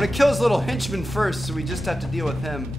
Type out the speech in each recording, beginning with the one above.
Want to kill his little henchman first, so we just have to deal with him.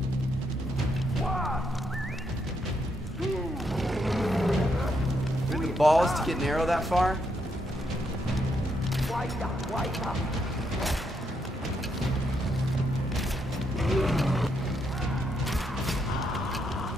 We the balls to get an arrow that far.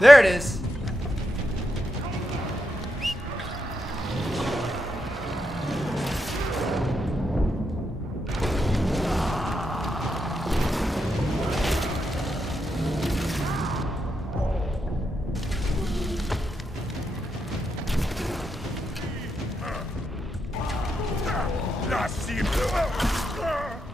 There it is.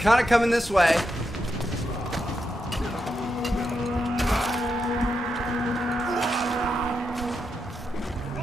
Kind of coming this way.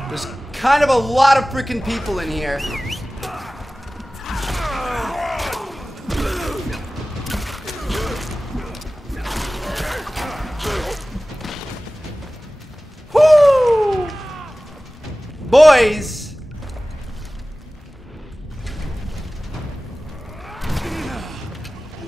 There's kind of a lot of freaking people in here.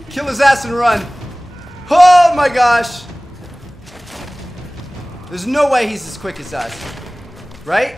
Kill his ass and run. Oh my gosh. There's no way he's as quick as us. Right?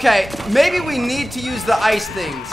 Okay, maybe we need to use the ice things.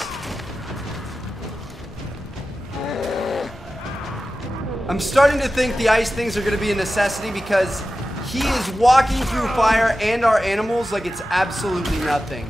I'm starting to think the ice things are going to be a necessity because he is walking through fire and our animals like it's absolutely nothing.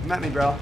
Come at me, bro.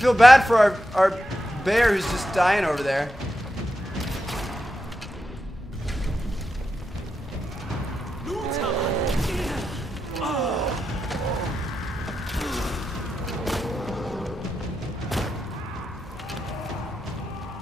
Feel bad for our, our bear who's just dying over there.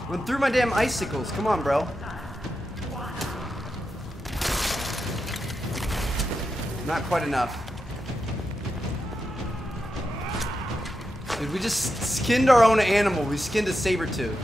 Went through my damn icicles. Come on, bro. Not quite enough. Dude, we just skinned our own animal. We skinned a saber tooth.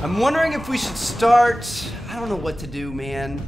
I'm wondering if we should start. I don't know what to do, man.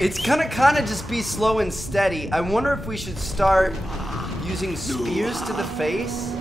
It's gonna kind of just be slow and steady. I wonder if we should start using spears to the face.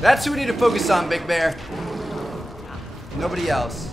That's who we need to focus on, Big Bear. Nobody else.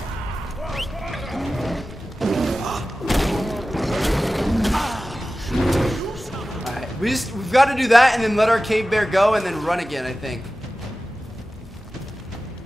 Alright, we just we've got to do that and then let our cave bear go and then run again, I think.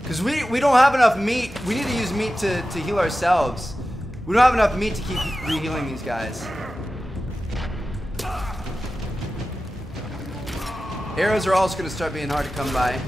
Cause we we don't have enough meat. We need to use meat to, to heal ourselves. We don't have enough meat to keep re-healing these guys. Arrows are also gonna start being hard to come by.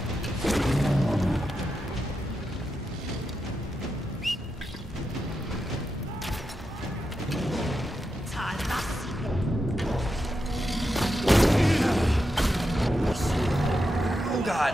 God.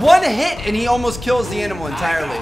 One hit and he almost kills the animal entirely.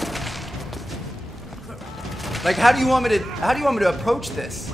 Like how do you want me to how do you want me to approach this?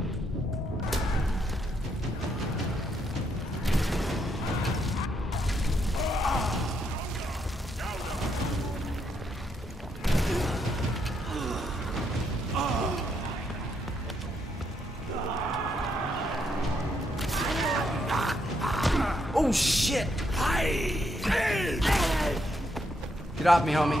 Me, homie.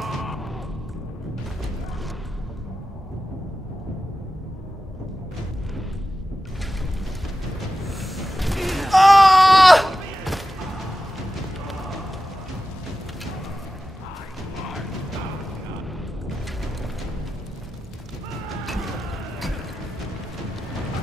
Ah!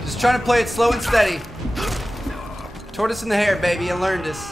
Just trying to play it slow and steady. Tortoise in the hare, baby. I learned this.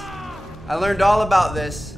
I learned all about this.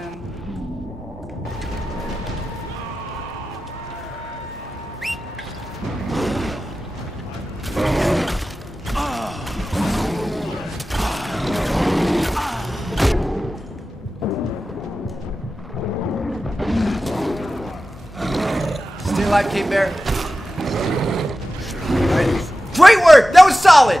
Solid!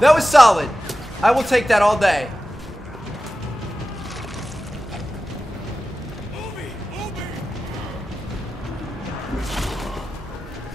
That was solid. I will take that all day.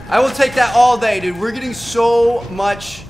I will take that all day, dude. We're getting so much.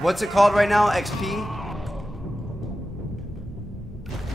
What's it called right now? XP?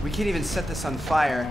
We can't even set this on fire.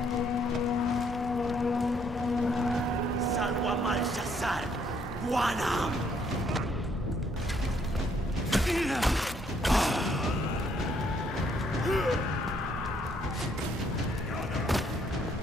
Guanam.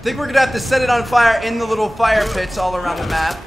Think we're gonna have to set it on fire in the little fire pits all around the map.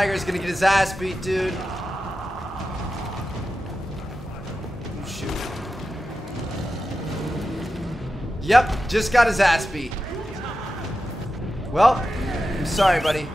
Tiger's gonna get his ass beat, dude. Oh, shoot. Yep, just got his ass beat. Well, I'm sorry, buddy.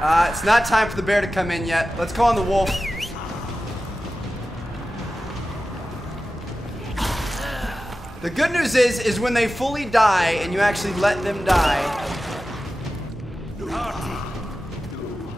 Uh, it's not time for the bear to come in yet. Let's call on the wolf. News is, is when they fully die and you actually let them die,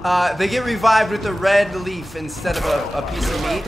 uh, they get revived with a red leaf instead of a, a piece of meat.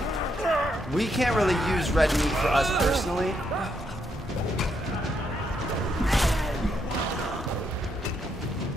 We can't really use red meat for us personally.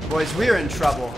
Boys, we are in trouble.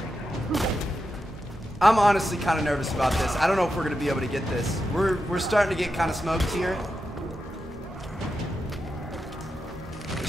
I'm honestly kind of nervous about this. I don't know if we're going to be able to get this. We're, we're starting to get kind of smoked here.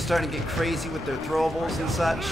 Starting to get crazy with their throwables and such.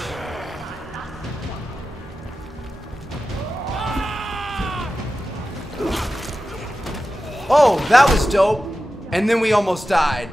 Oh, that was dope. And then we almost died.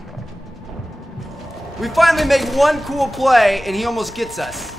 We finally make one cool play and he almost gets us.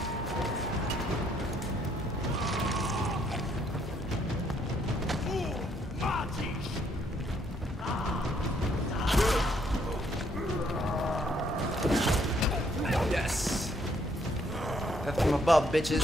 Above, bitches.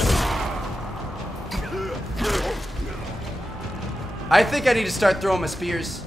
I think I need to start throwing my spears.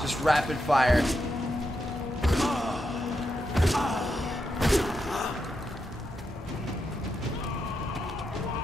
Just rapid fire.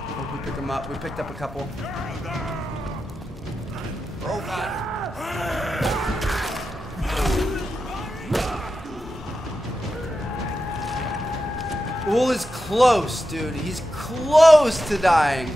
Hope we pick them up. We picked up a couple. Dude. He's close to dying.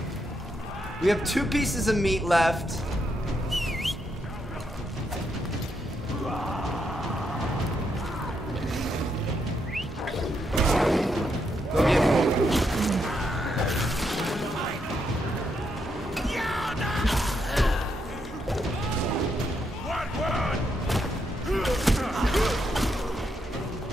We have two pieces of meat left.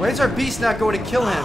Why is our beast not going to kill him?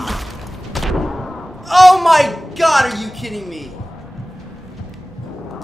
Oh my god, are you kidding me?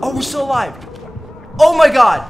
Oh, we're still alive. Oh my god.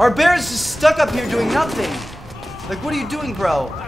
Our bear is just stuck up here doing nothing. Like, what are you doing, bro?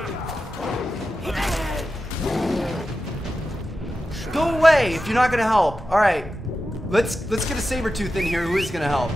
Go away if you're not gonna help. All right, let's let's get a saber tooth in here. Who is gonna help?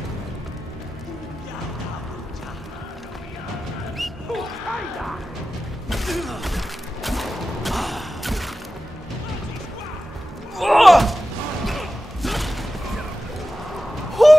Oh!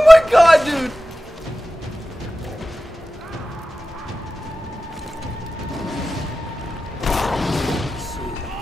My god, dude!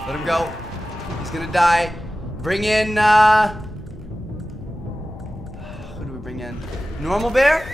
Let him go. He's gonna die. Bring in, uh... Who do we bring in? Normal bear?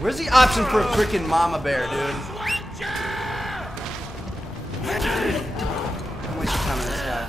Where's the option for a freaking mama bear, dude? Waste time on this guy.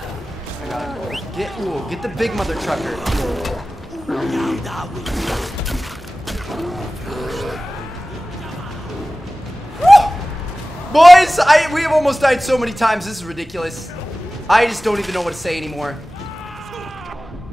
I got. Get, ooh, get the big mother trucker. Boys, I we have almost died so many times. This is ridiculous. I just don't even know what to say anymore.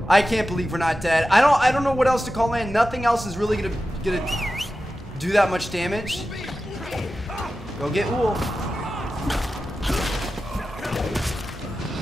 I can't believe we're not dead. I don't I don't know what else to call in. Nothing else is really gonna gonna do that much damage. Go get Ull.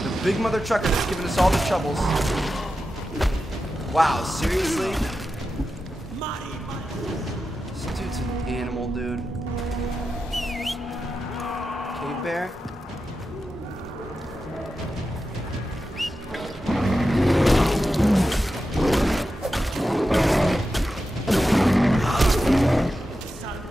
The big mother trucker that's giving us all the troubles. Wow, seriously? This dude's an animal, dude. Bear.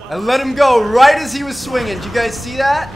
I let him go right as he was swinging. Did you guys see that?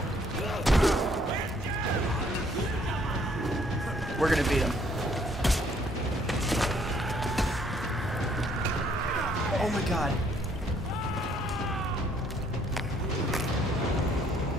We're gonna beat him. Oh my god.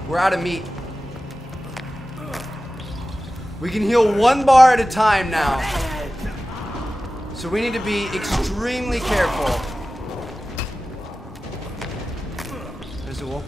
We're out of meat. We can heal one bar at a time now. So we need to be extremely careful. There's a wolf.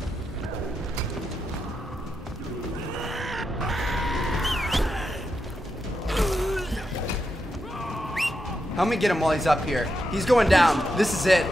Help me get him while he's up here. He's going down. This is it.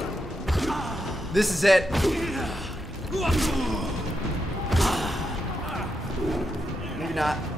This is it. Maybe not.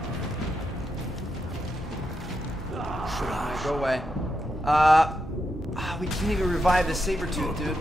Uh, ah, we can't even revive the saber tooth, dude.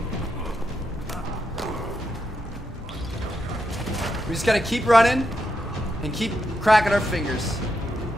We just gotta keep running and keep cracking our fingers.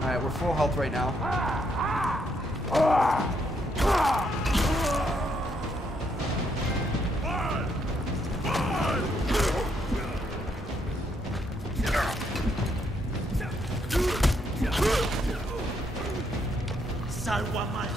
Alright, we're full health right now. Salva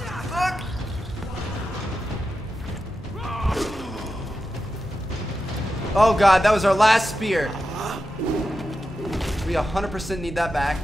Oh god, that was our last spear. We 100% need that back.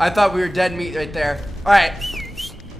I thought we were dead meat right there. Alright.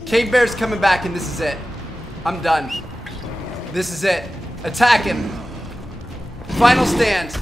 Cave Bear's coming back and this is it. I'm done. This is it. Attack him. Final stand.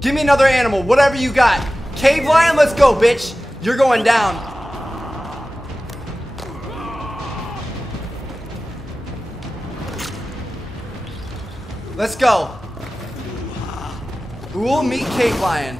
Give me another animal, whatever you got. Cave lion, let's go, bitch. You're going down. Let's go. We'll meet Cave Lion.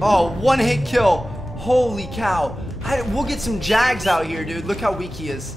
Oh, one hit kill. Holy cow. I, we'll get some Jags out here, dude. Look how weak he is.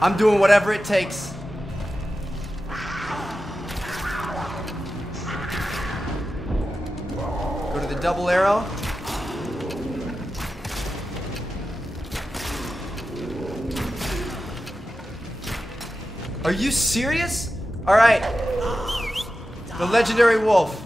I'm doing whatever it takes. Go to the double arrow. Are you serious? All right. The legendary wolf.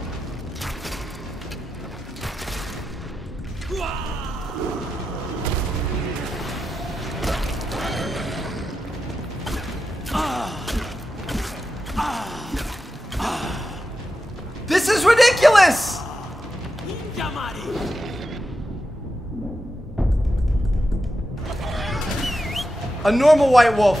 Normal white wolf.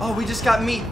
Oh, we just got meat.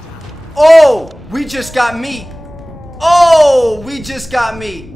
Oh, we just got meat. Oh, we just got meat.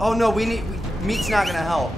Oh no, we need we, meat's not gonna help.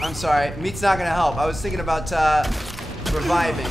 I'm sorry, meat's not gonna help. I was thinking about uh, reviving.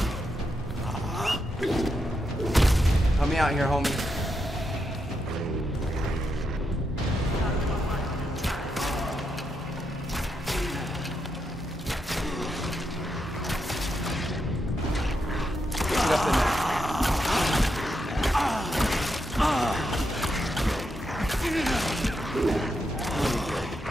Help me out here, homie.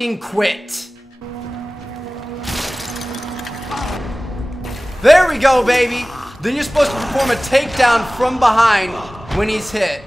Quit. There we go, baby. Then you're supposed to perform a takedown from behind when he's hit.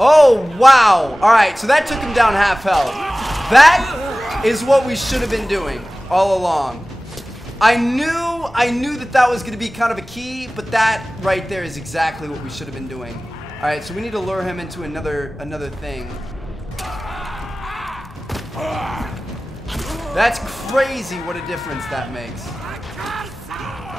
Oh, wow. All right, so that took him down half health. That is what we should have been doing all along. I knew, I knew that that was going to be kind of a key, but that right there is exactly what we should have been doing. All right, so we need to lure him into another, another thing. That's crazy what a difference that makes.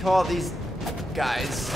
Call these guys.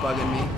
Bugging me.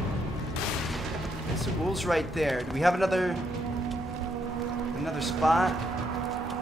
Okay, so Ull's right there. Do we have another another spot?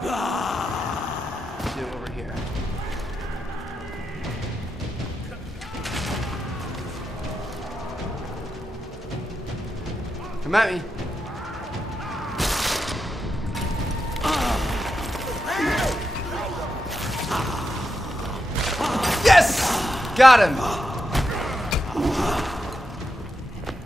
Let's do it over here. Come at me. Yes! Got him.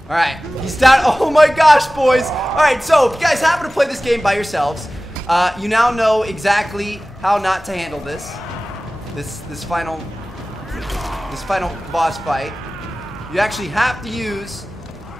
Alright, he's down. Oh my gosh, boys. Alright, so if you guys happen to play this game by yourselves, uh, you now know exactly how not to handle this. This this final this final boss fight. You actually have to use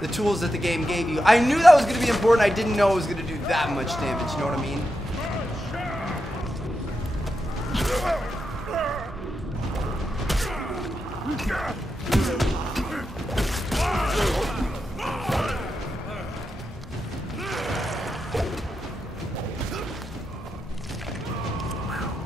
the tools that the game gave you. I knew that was going to be important. I didn't know it was going to do that much damage. You know what I mean?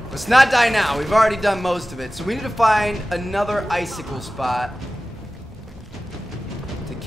Let's not die now. We've already done most of it. So we need to find another icicle spot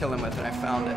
kill him with, and I found it.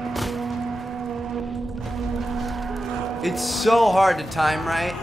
It's so hard to time right.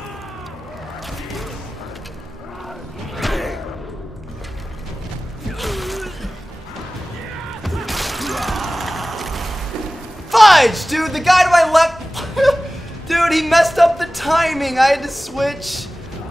Fudge, dude, the guy to my left, dude, he messed up the timing. I had to switch.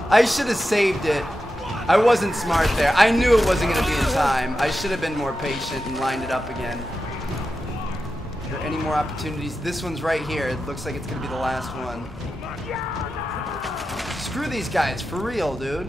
I should have saved it. I wasn't smart there. I knew it wasn't going to be in time. I should have been more patient and lined it up again. More opportunities? This one's right here. It looks like it's going to be the last one. Screw these guys, for real, dude.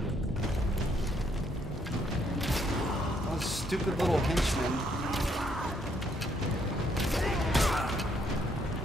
Those stupid little henchmen.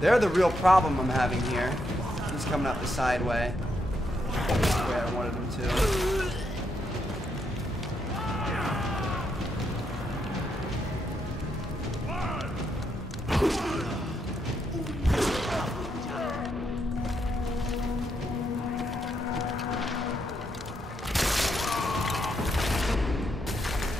They're the real problem I'm having here. He's coming up the side way. That's the way I wanted him to.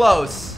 Close.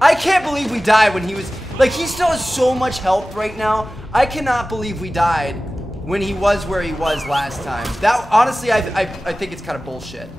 I can't believe we died when he was like he still has so much health right now. I cannot believe we died when he was where he was last time. That honestly, I, I, I think it's kind of bullshit.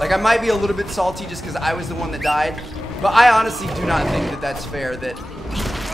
Like I might be a little bit salty just because I was the one that died, but I honestly do not think that that's fair. That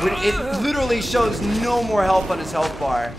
when it literally shows no more health on his health bar.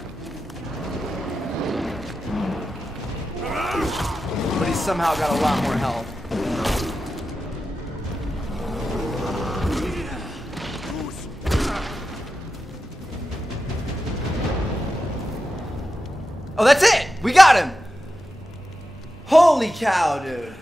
But he somehow got a lot more health. Oh, that's it! We got him! Holy cow, dude.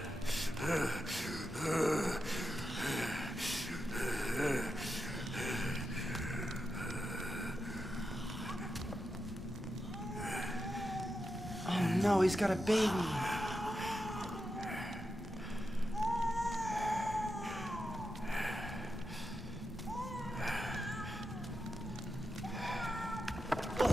Oh he's got a baby.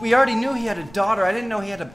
We already knew he had a daughter. I didn't know he had a,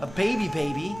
a baby baby.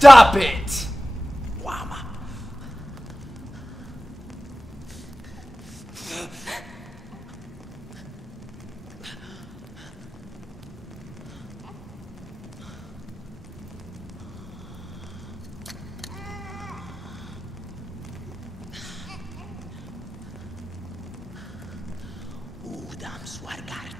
Stop it!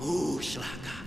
kamu.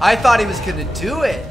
I thought he was gonna do it.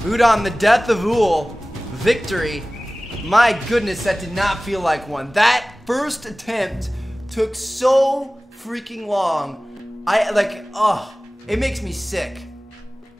Udam, the death of Ull, victory. My goodness, that did not feel like one. That first attempt took so freaking long. I like, oh, it makes me sick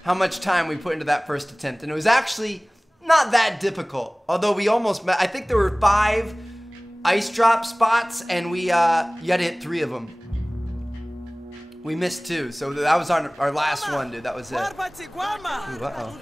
how much time we put into that first attempt. And it was actually not that difficult. Although we almost met, I think there were five ice drop spots and we, uh, to hit three of them. We missed two, so that was our, our last one, dude. That was it. Ooh, uh-oh.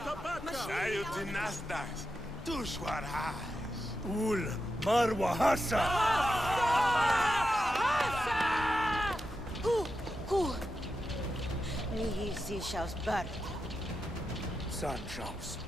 Sayo dinastas, tushwaras. Ull Marwa Hassa! Who? Who? Ni Zishaus Bert. Sanchaus.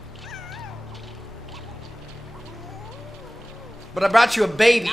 But I brought you a baby.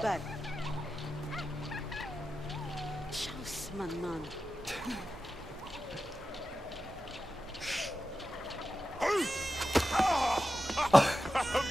Nashwa. Bert. Man man.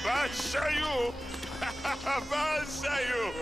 Basayu! Basayu!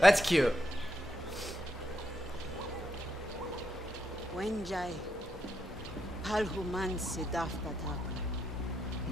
That's cute. Wenjai. Palhuman Siddhaftatak.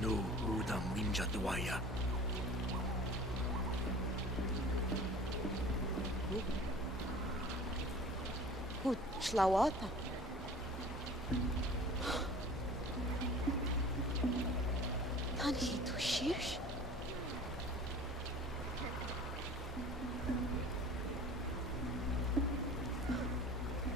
No Udam Winja Dwaya. Шла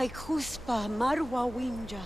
Ai cuspa marwa winja.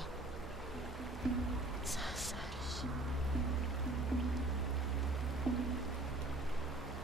Sasash.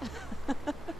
Ha ha ha.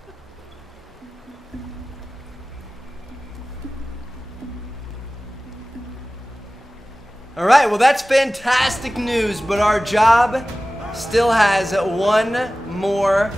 All right, well, that's fantastic news, but our job still has one more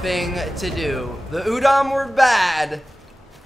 thing to do. The Udam were bad,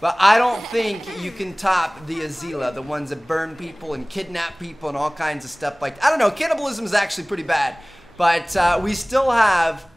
but I don't think you can top the Azila, the ones that burn people and kidnap people and all kinds of stuff like that. I don't know, cannibalism is actually pretty bad. But uh, we still have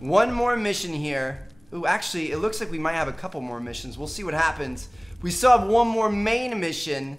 one more mission here. Ooh, actually, it looks like we might have a couple more missions. We'll see what happens. We still have one more main mission,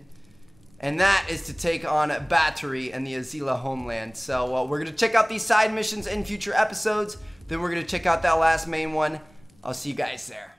and that is to take on Batari and the Azila homeland. So uh, we're going to check out these side missions in future episodes. Then we're going to check out that last main one. I'll see you guys there.